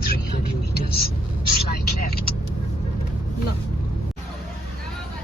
300 meters, slight left. લો.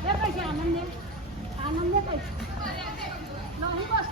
બે પૈસા આનંદ? દે આનંદ દે પૈસા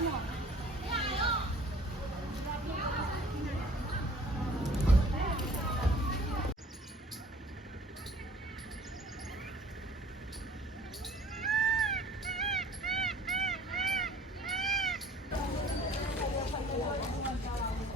નહીં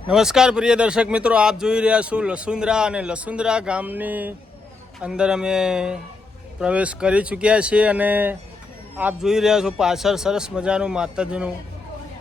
નમસ્કાર પ્રિય દર્શક મિત્રો, આપ જોઈ રહ્યા છો લસુંદરા અને લસુંદરા ગામની અંદર અમે પ્રવેશ કરી ચૂક્યા છીએ અને આપ જોઈ રહ્યા છો પાછળ સરસ મજાનું માતાજીનું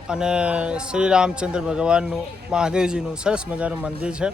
અને શ્રી રામચંદ્ર ભગવાનનું, મહાદેવજીનું સરસ મજાનું મંદિર છે.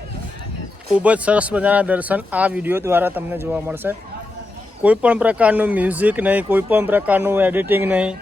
ખૂબ જ સરસ મજાના દર્શન આ વીડિયો દ્વારા તમને જોવા મળશે. કોઈપણ પ્રકારનું મ્યુઝિક નહીં, કોઈ પણ પ્રકારનું એડિટિંગ નહીં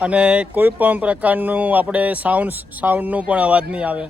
અને કોઈ પણ પ્રકારનું આપણે સાઉન્ડ, સાઉન્ડનું પણ અવાજ નહીં આવે.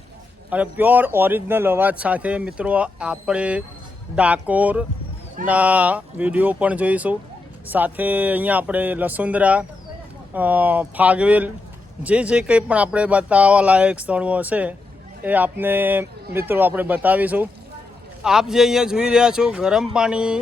અને પ્યોર ઓરિજિનલ અવાજ સાથે મિત્રો આપણે ડાકોરના વીડિયો પણ જોઈશું. સાથે અહીંયા આપણે લસુંદરા ફાગવેલ, જે જે કંઈ પણ આપણે બતાવવા લાયક સ્થળો હશે એ આપને મિત્રો આપણે બતાવીશું. આપ જે અહીંયા જોઈ રહ્યા છો ગરમ પાણી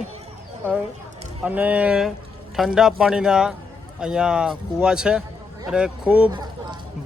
અને ઠંડા પાણીના અહીંયા કૂવા છે. અને ખૂબ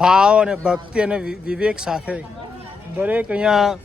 ભાવ અને ભક્તિ અને વિવેક સાથે દરેક અહીંયા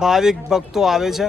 ભાવિક ભક્તો આવે છે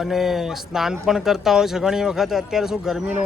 અને સ્નાન પણ કરતા હોય છે ઘણી વખત. અત્યારે શું ગરમીનો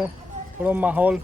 થોડો માહોલ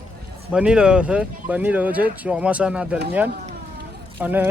બની રહ્યો છે, બની રહ્યો છે ચોમાસાના દરમિયાન. અને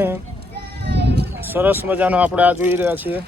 સરસ મજાનો આપણે આ જોઈ રહ્યા છીએ.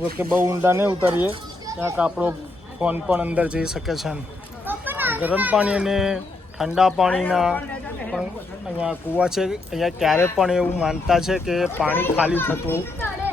જો કે બહુ ઊંડા નહીં ઉતરીએ, ક્યાંક આપણો ફોન પણ અંદર જઈ શકે છે ગરમ પાણી અને ઠંડા પાણીના પણ અહીંયા કૂવા છે. અહીંયા ક્યારે પણ એવું માનતા છે કે પાણી ખાલી થતું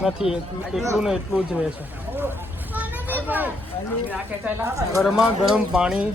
નથી, એટલું ને એટલું જ રહે છે. ગરમા ગરમ પાણી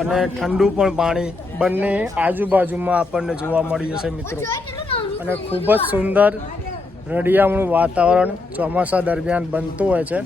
અને ઠંડુ પણ પાણી બંને આજુબાજુમાં આપણને જોવા મળી જશે મિત્રો. અને ખૂબ જ સુંદર રડિયામણું વાતાવરણ ચોમાસા દરમિયાન બનતું હોય છે.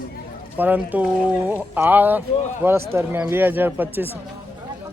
પરંતુ આ વર્ષ દરમિયાન બે હજાર પચીસ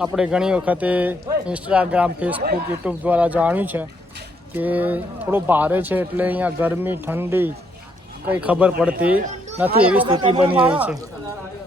આપણે ઘણી વખતે ઇન્સ્ટાગ્રામ ફેસબુક યુટ્યુબ દ્વારા જાણ્યું છે કે થોડું ભારે છે એટલે અહીંયા ગરમી, ઠંડી કંઈ ખબર પડતી નથી એવી સ્થિતિ બની રહી છે.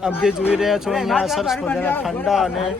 આપ જે જોઈ રહ્યા છો, અહીંયા સરસ મજાના ઠંડા અને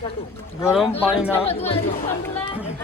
ગરમ પાણીના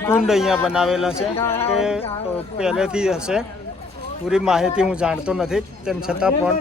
કુંડ અહીંયા બનાવેલા છે. તે પહેલેથી હશે. પૂરી માહિતી હું જાણતો નથી. તેમ છતાં પણ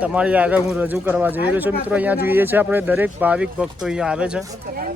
તમારી આગળ હું રજૂ કરવા જઈ રહ્યો છું. મિત્રો, અહીંયા જોઈએ છીએ આપણે દરેક ભાવિક ભક્તો અહીંયા આવે છે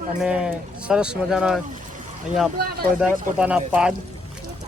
અને સરસ મજાના અહીંયા પોતા- પોતાના પાદ,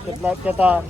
કેટલા કેટલા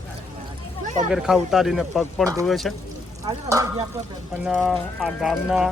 પગરખા ઉતારીને પગ પણ ધોવે છે. અને આ ગામના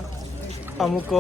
અમુક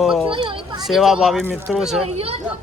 સેવાભાવી મિત્રો છે,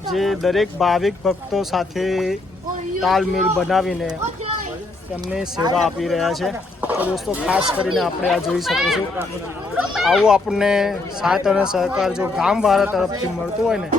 જે દરેક ભાવિક ભક્તો સાથે તાલમેલ બનાવીને તેમને સેવા આપી રહ્યા છે. તો દોસ્તો, ખાસ કરીને આપણે આ જોઈ શકીશું આવું આપણને સાથ અને સહકાર જો ગામવાળા તરફથી મળતું હોય ને,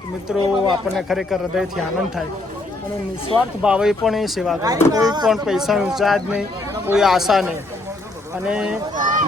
તો મિત્રો, આપણને ખરેખર હૃદયથી આનંદ થાય અને નિસ્વાર્થ ભાવે પણ એ સેવા કરે. કોઈ પણ પૈસાનું ચાર્જ નહીં, કોઈ આશા નહીં. અને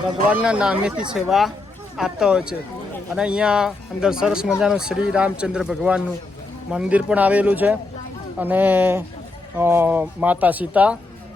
ભગવાનના નામેથી સેવા આપતા હોય છે. અને અહીંયા અંદર સરસ મજાનું શ્રી રામચંદ્ર ભગવાનનું મંદિર પણ આવેલું છે. અને માતા સીતા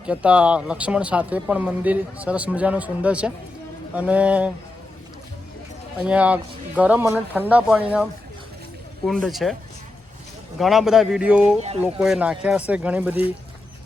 કહેતા લક્ષ્મણ સાથે પણ મંદિર સરસ મજાનું સુંદર છે. અને અહીંયા ગરમ અને ઠંડા પાણીના કુંડ છે. ઘણા બધા વીડિયો લોકોએ નાખ્યા હશે, ઘણી બધી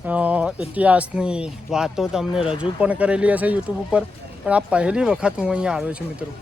ઇતિહાસની વાતો તમને રજૂ પણ કરેલી હશે યુટ્યુબ ઉપર. પણ આ પહેલી વખત હું અહીંયા આવ્યો છું મિત્રો.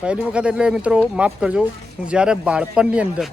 પહેલી વખત એટલે મિત્રો માફ કરજો, હું જ્યારે બાળપણની અંદર,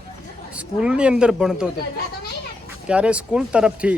સ્કૂલની અંદર ભણતો હતો, ત્યારે સ્કૂલ તરફથી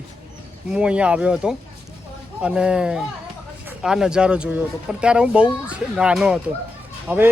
હું અહીંયા આવ્યો હતો અને આ નજારો જોયો હતો. પણ ત્યારે હું બહુ નાનો હતો. હવે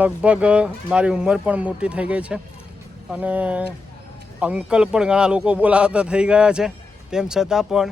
લગભગ મારી ઉંમર પણ મોટી થઈ ગઈ છે અને અંકલ પણ ઘણા લોકો બોલાવતા થઈ ગયા છે. તેમ છતાં પણ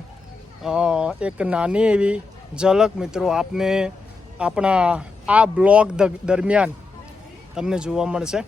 એક નાની એવી ઝલક મિત્રો આપને આપણા આ બ્લોગ દરમિયાન તમને જોવા મળશે.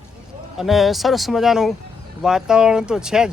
અને સરસ મજાનું વાતાવરણ તો છે જ.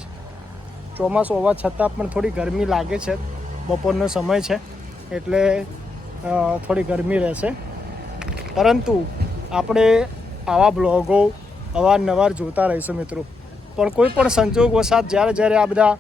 ચોમાસું હોવા છતાં પણ થોડી ગરમી લાગે છે. બપોરનો સમય છે, એટલે થોડી ગરમી રહેશે. પરંતુ આપણે આવા બ્લોગો અવારનવાર જોતા રહીશું મિત્રો. પણ કોઈ પણ સંજોગવશાત જ્યારે જ્યારે આ બધા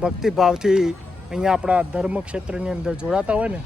ભક્તિભાવથી અહીંયા આપણા ધર્મ ક્ષેત્રની અંદર જોડાતા હોય ને,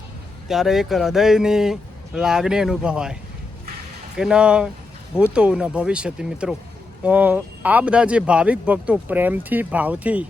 ત્યારે એક હૃદયની લાગણી અનુભવાય. કે ન ભૂતો ન ભવિષ્યથી મિત્રો. આ બધા જે ભાવિક ભક્તો પ્રેમથી, ભાવથી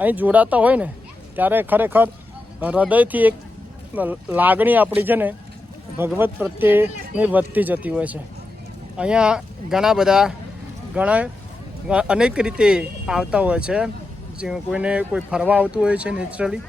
અહીં જોડાતા હોય ને, ત્યારે ખરેખર હૃદયથી એક લાગણી આપણી છે ને, ભગવત પ્રત્યેની વધતી જતી હોય છે. અહીંયા ઘણા બધા ઘણા અનેક રીતે આવતા હોય છે. જે કોઈને કોઈ ફરવા આવતું હોય છે નેચરલી,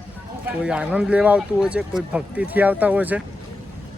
કોઈ આનંદ લેવા આવતું હોય છે, કોઈ ભક્તિથી આવતા હોય છે,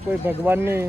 કોઈ ભગવાનની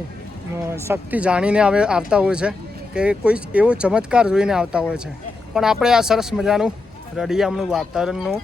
શક્તિ જાણીને આવે, આવતા હોય છે, કે કોઈ એવો ચમત્કાર જોઈને આવતા હોય છે. પણ આપણે આ સરસ મજાનું રડિયામનું વાતાવરણનો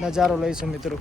નજારો લઈશું મિત્રો.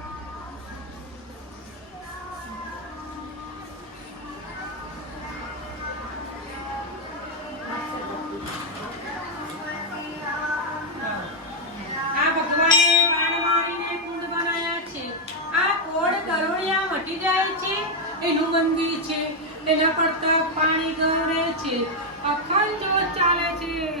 એના પડતા પાણી ગૌરે છે. અખંડ જોત ચાલે છે.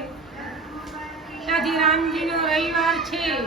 ત્યાંથી રામજીનો રવિવાર છે.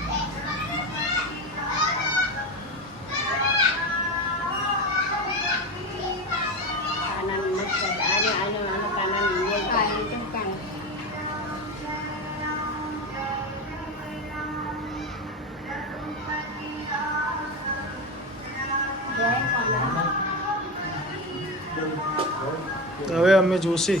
હવે અમે જોશી.